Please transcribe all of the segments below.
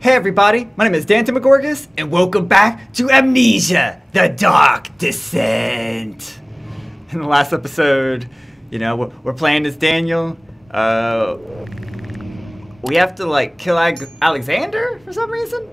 Hey everybody, my name is Dan Demogorgus, and welcome back to Amnesia, The Dark Descent. In the last episode, you know, we're, we're playing as Daniel. Uh, we have to like kill Alexander for some reason.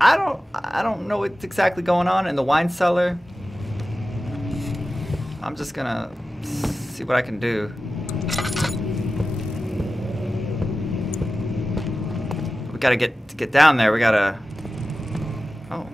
I don't, I don't know what's exactly going on in the wine cellar. I'm just gonna see what I can do. We gotta get to get down there. We gotta. Oh.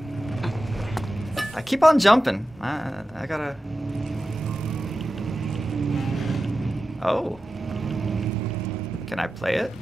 I keep on jumping. I, I gotta. Oh. Can I play it?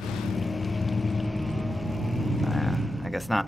Uh, I guess not.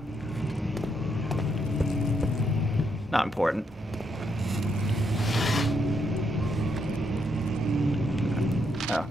Not important. Oh.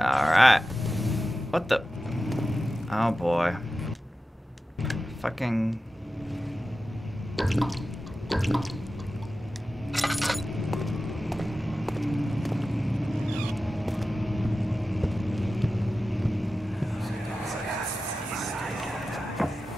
Alright. What the? Oh boy. Fucking.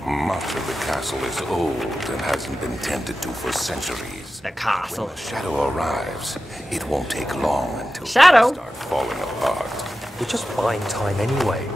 Much of the castle is old and hasn't been tended to for centuries. The castle. When the shadow arrives, it won't take long until Shadow? things start falling apart. We're just buying time anyway.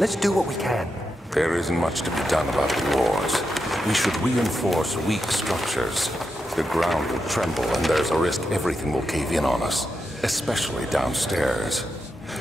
Let's do what we can. There isn't much to be done about the walls. We should reinforce weak structures. The ground will tremble and there's a risk everything will cave in on us, especially downstairs.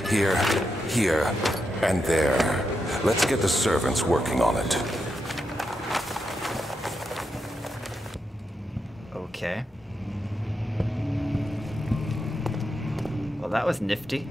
Here, here, and there. Let's get the servants working on it. Okay. Well, that was nifty.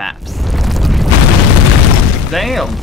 Maps. Damn!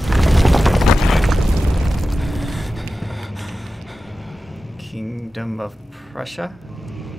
Kingdom of Prussia?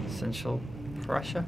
Central Prussia?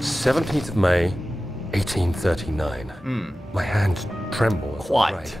Seventeenth of May, 1839. My hands tremble. Quite.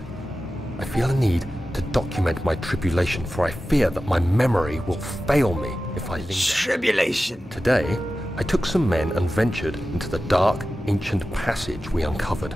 I feel a need to document my tribulation, for I fear that my memory will fail me if I linger. Tribulation! Today, I took some men and ventured into the dark, ancient passage we uncovered.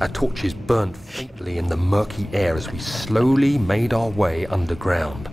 Our torches burned faintly in the murky air as we slowly made our way underground.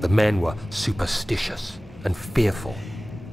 The men were superstitious and fearful.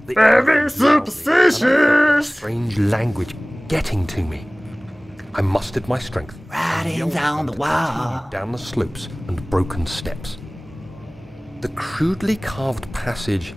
The Very superstitious! strange language getting to me. I mustered my strength Writings on the wall. down the slopes and broken steps. The crudely carved passage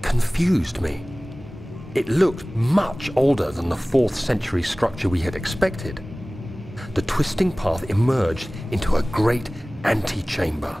confused me. It looked much older than the 4th century structure we had expected. The twisting path emerged into a great antechamber.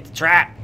It's a trap!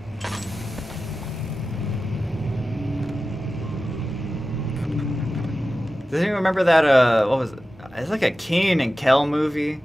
Does anyone remember that, uh, what was it? It's like a Kenan and Kel movie.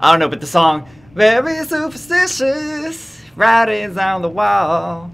I don't know, but the song, Very Superstitious, Writings on the Wall.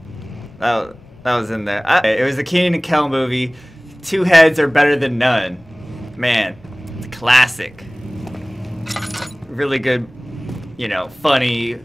That, that was in there. I, it was a Kenan and Kel movie. Two heads are better than none. Man, classic. Really good, you know, funny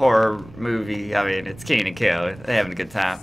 horror movie. I mean, it's Kenan and Kel. They're having a good time.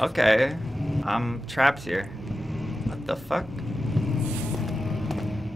Okay, I'm trapped here. What the fuck?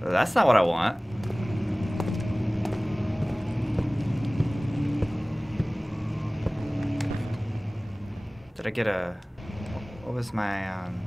That's not what I want. Did I get a... What was my, um...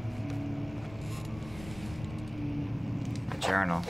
A journal.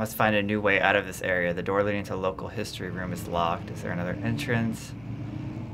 Must find a new way out of this area. The door leading to the local history room is locked. Is there another entrance?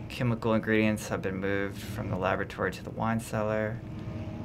Chemical ingredients have been moved from the laboratory to the wine cellar.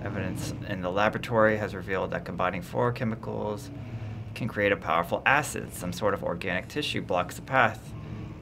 Evidence in the laboratory has revealed that combining four chemicals can create a powerful acid. Some sort of organic tissue blocks the path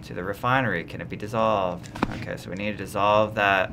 to the refinery. Can it be dissolved? Okay, so we need to dissolve that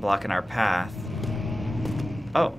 blocking our path. Oh,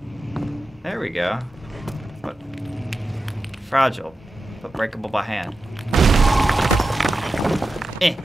there we go. What? Fragile, but breakable by hand. Eh.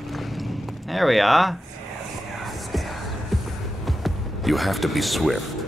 There we are. You have to be swift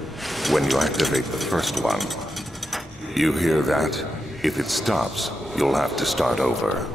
when you activate the first one. You hear that? If it stops, you'll have to start over.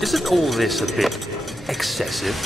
Isn't all this a bit excessive?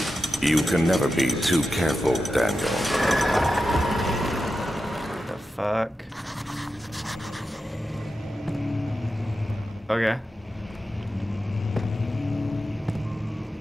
You can never be too careful, Daniel. The fuck? Okay.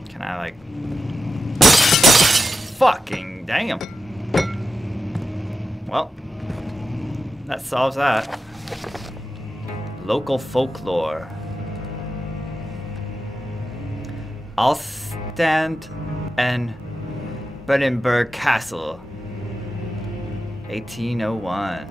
Can I like... Fucking damn. Well, that solves that. Local folklore. Alstand and Brennenburg Castle. 1801.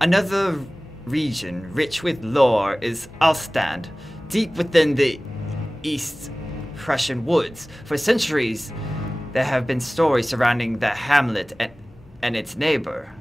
Another region rich with lore is Alstand, deep within the East Prussian woods. For centuries, there have been stories surrounding the hamlet and, and its neighbor,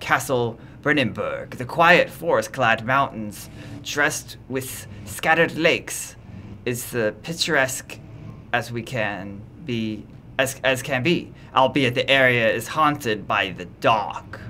Castle Brennenburg, the quiet forest-clad mountains dressed with scattered lakes, is the picturesque as we can be as, as can be, albeit the area is haunted by the dark.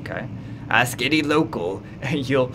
Okay. Ask any local, and you'll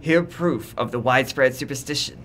hear proof of the widespread superstition.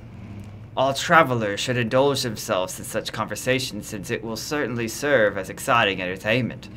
All travelers should indulge themselves in such conversations since it will certainly serve as exciting entertainment.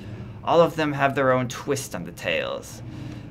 All of them have their own twist on the tales,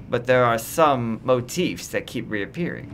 but there are some motifs that keep reappearing.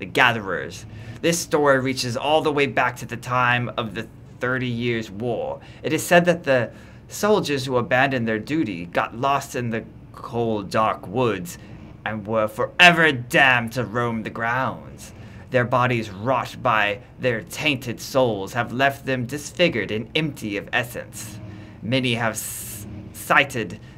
The Gatherers. This story reaches all the way back to the time of the Thirty Years' War. It is said that the soldiers who abandoned their duty got lost in the cold, dark woods and were forever damned to roam the grounds. Their bodies, wrought by their tainted souls, have left them disfigured and empty of essence. Many have sighted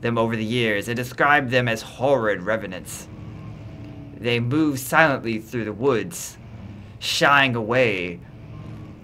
them over the years and described them as horrid revenants. They move silently through the woods, shying away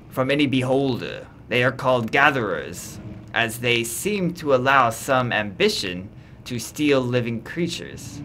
from any beholder. They are called gatherers, as they seem to allow some ambition to steal living creatures.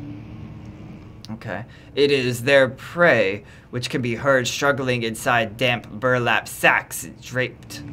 Okay. It is their prey, which can be heard struggling inside damp burlap sacks draped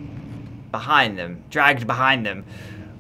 behind them, dragged behind them,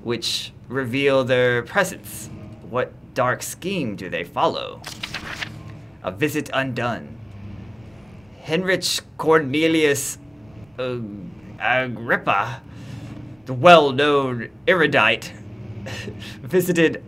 which reveal their presence. What dark scheme do they follow? A visit undone. Heinrich Cornelius uh, Agrippa, the well-known erudite, visited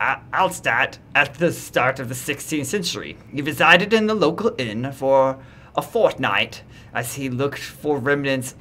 uh, A- Altstadt at the start of the 16th century. He resided in the local inn for a fortnight as he looked for remnants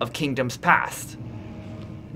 of kingdoms past.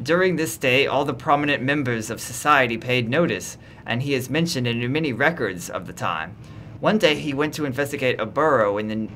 During this stay, all the prominent members of society paid notice, and he is mentioned in many records of the time. One day he went to investigate a burrow in the,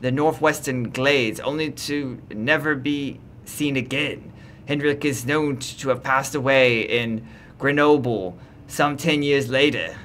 the northwestern glades, only to never be seen again. Hendrik is known to have passed away in Grenoble some ten years later.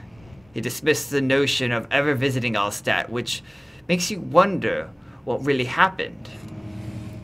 He dismissed the notion of ever visiting Altstadt, which makes you wonder what really happened.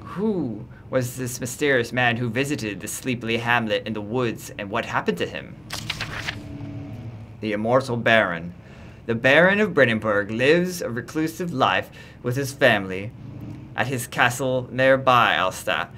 Who was this mysterious man who visited the sleepy hamlet in the woods, and what happened to him? The immortal Baron. The Baron of Brennenburg lives a reclusive life with his family at his castle nearby Altstadt.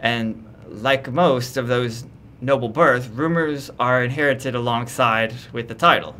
And like most of those noble births, rumors are inherited alongside with the title.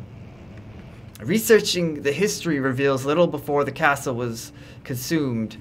Researching the history reveals little before the castle was consumed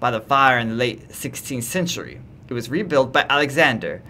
by the fire in the late 16th century. It was rebuilt by Alexander,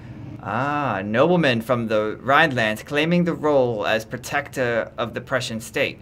ah, a nobleman from the Rhineland claiming the role as protector of the Prussian state.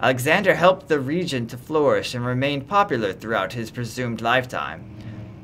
Alexander helped the region to flourish and remained popular throughout his presumed lifetime.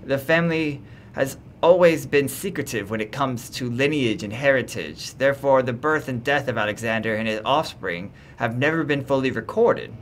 The family has always been secretive when it comes to lineage and heritage. Therefore, the birth and death of Alexander and his offspring have never been fully recorded.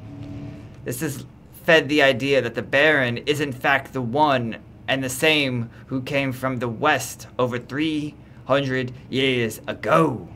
This has fed the idea that the Baron is in fact the one and the same who came from the West over 300 years ago,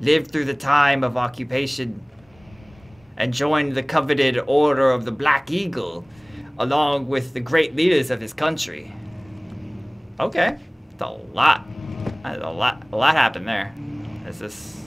lived through the time of occupation, and joined the coveted Order of the Black Eagle, along with the great leaders of his country. Okay, it's a lot. That's a lot. A lot happened there. Is this?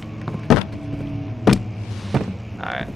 All right.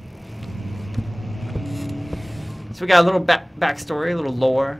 So we got a little back backstory, a little lore.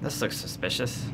This looks suspicious.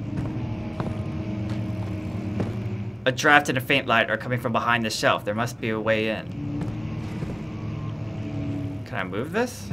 A draft and a faint light are coming from behind the shelf. There must be a way in. Can I move this?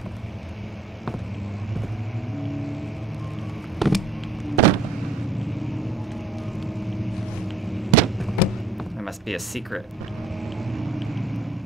Be a secret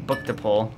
book to pull.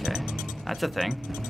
Okay, that's a thing.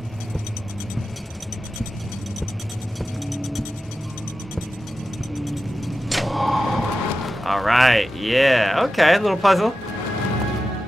Right, yeah, okay, a little puzzle.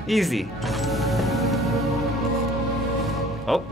Easy. Oh,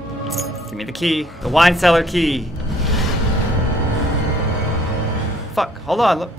give me the key, the wine cellar key. Fuck, hold on, look.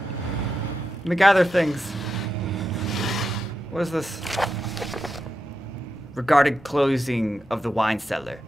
Let me gather things. What is this? Regarding closing of the wine cellar.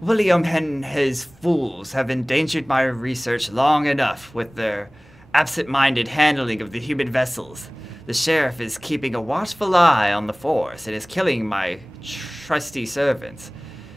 William and his fools have endangered my research long enough with their absent-minded handling of the human vessels. The sheriff is keeping a watchful eye on the force and is killing my trusty servants.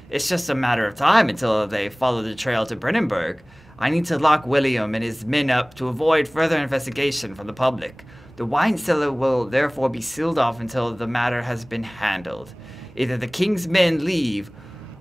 It's just a matter of time until they follow the trail to Brennenburg. I need to lock William and his men up to avoid further investigation from the public. The wine cellar will therefore be sealed off until the matter has been handled. Either the king's men leave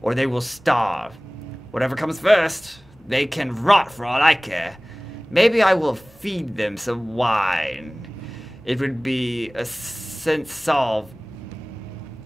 or they will starve. Whatever comes first, they can rot for all I care. Maybe I will feed them some wine. It would be a sense solve.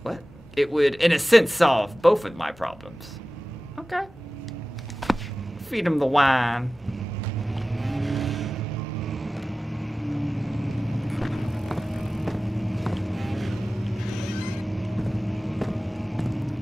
What? It would, in a sense, solve both of my problems. Okay. Feed them the wine.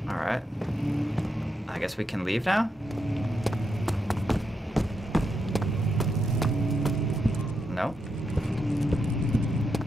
Alright. I guess we can leave now?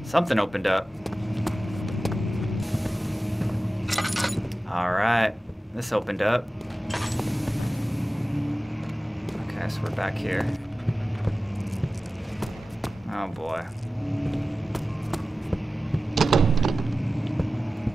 Something opened up. Alright. This opened up. Okay, so we're back here. Oh boy.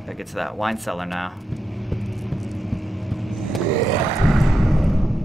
Gotta get to that wine cellar now.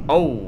Oh!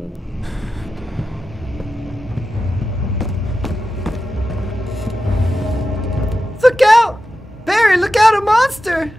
Look out! Barry, look out, a monster!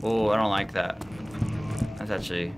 Oh, I don't like that. That's actually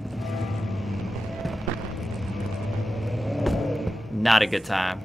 not a good time.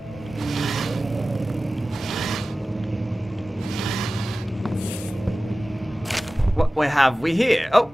What, what have we here? Oh!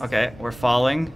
Okay, we're falling.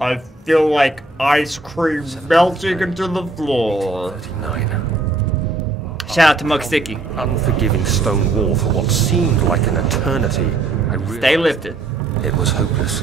I feel like ice cream melting into the floor. 39. Shout out to Mug Sticky. Unforgiving stone wall for what seemed like an eternity. I Stay lifted. It was hopeless.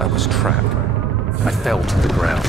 I was trapped. I fell to the ground,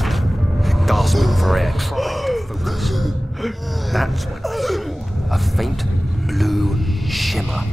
gasping for air, trying to focus. That's when I saw a faint blue shimmer.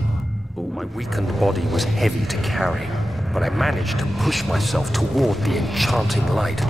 My weakened body was heavy to carry, but I managed to push myself toward the enchanting light.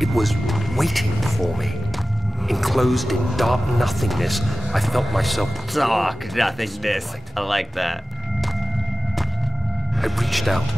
It was waiting for me. Enclosed in dark nothingness, I felt myself Dark nothingness. I like that. I reached out,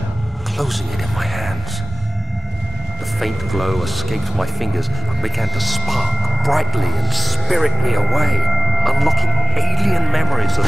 closing it in my hands. The faint glow escaped my fingers and began to spark brightly and spirit me away, unlocking alien memories of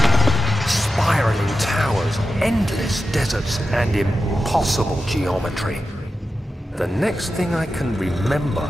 spiraling towers, endless deserts, and impossible geometry. The next thing I can remember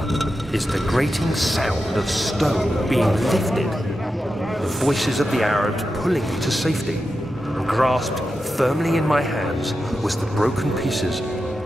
is the grating sound of stone being lifted, the voices of the Arabs pulling me to safety, and grasped firmly in my hands was the broken pieces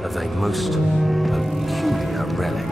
of a most peculiar relic.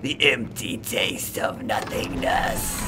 The empty taste of nothingness.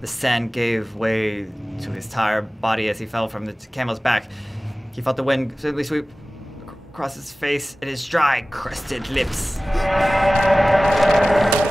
The sand gave way to his tired body as he fell from the camel's back. He felt the wind suddenly sweep across his face and his dry, crusted lips.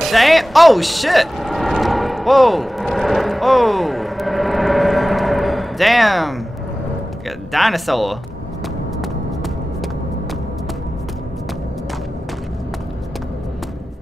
Damn! Oh shit! Whoa! Whoa! Damn! Got a dinosaur.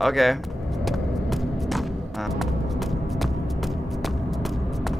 Okay. Uh,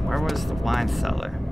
where was the wine cellar?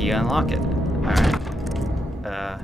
Key unlock it. Alright. Uh.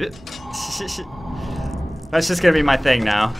That's just gonna be my thing now.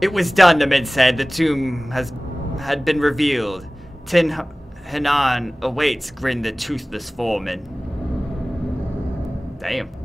It was done, the mid said. The tomb has had been revealed. Tin Hinan awaits, grinned the toothless foreman. Damn.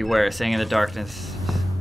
Beware, saying in the darkness.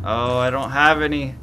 Oh, I don't have any.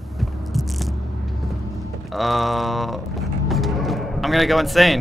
Uh, I'm gonna go insane.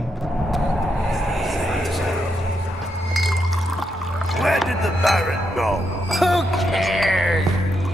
Where did the Baron go? Who cares?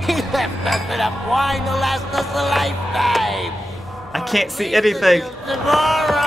He left us enough wine to last us a lifetime. I can't see anything. Tomorrow.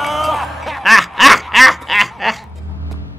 Ah, ah, ah,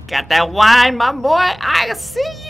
Got that wine, my boy? I see you.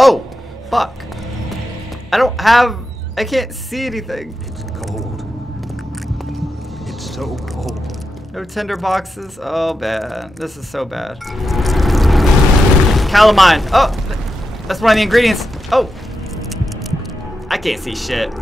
Oh, fuck. I don't have. I can't see anything. It's cold. It's so cold. No tinder boxes. Oh, bad. This is so bad. Calamine. Oh, that's one of the ingredients. Oh. I can't see shit.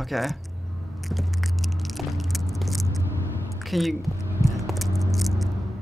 Okay. Can you...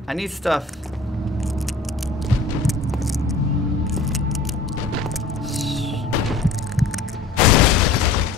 I need stuff.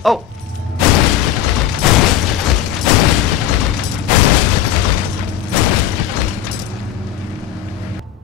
Oh!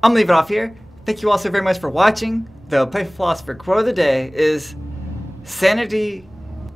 I'm leaving off here. Thank you all so very much for watching. The Playful Philosopher quote of the day is Sanity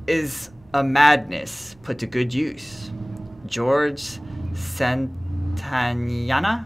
is a madness put to good use. George Santayana?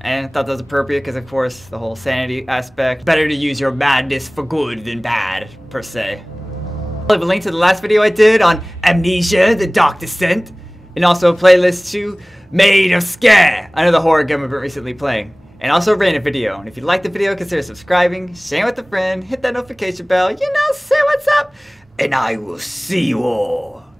And I thought that was appropriate because, of course, the whole sanity aspect. Better to use your madness for good than bad, per se. I'll leave a link to the last video I did on Amnesia, the Dark Descent, and also a playlist to Maid of Sker, another horror game I've been recently playing. And also a random video. And if you liked the video, consider subscribing, sharing with a friend, hit that notification bell, you know, say what's up. And I will see you all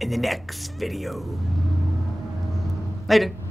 in the next video. Later.